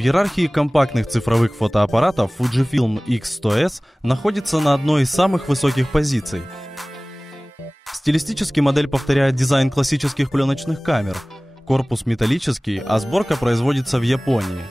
иерархии компактных цифровых фотоаппаратов Fujifilm X100S находится на одной из самых высоких позиций. Стилистически модель повторяет дизайн классических пленочных камер. Корпус металлический, а сборка производится в Японии.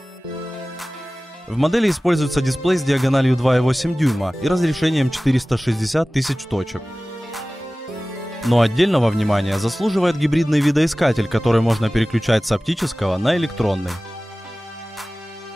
В модели используется дисплей с диагональю 2,8 дюйма и разрешением 460 тысяч точек. Но отдельного внимания заслуживает гибридный видоискатель, который можно переключать с оптического на электронный.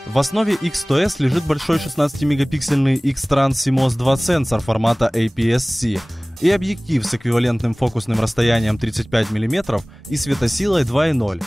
В основе X100S лежит большой 16-мегапиксельный X-Trans CMOS 2 сенсор формата APS-C и объектив с эквивалентным фокусным расстоянием 35 мм и светосилой 2.0.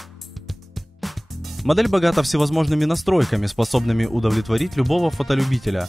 Модель богата всевозможными настройками, способными удовлетворить любого фотолюбителя.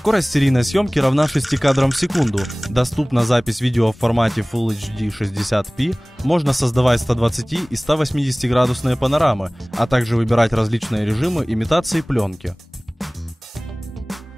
Скорость серийной съемки равна 6 кадрам в секунду. Доступна запись видео в формате Full HD 60p. Можно создавать 120 и 180 градусные панорамы, а также выбирать различные режимы имитации пленки.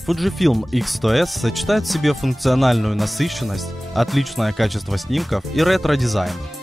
Fujifilm X100S сочетает в себе функциональную насыщенность, отличное качество снимков и ретро-дизайн –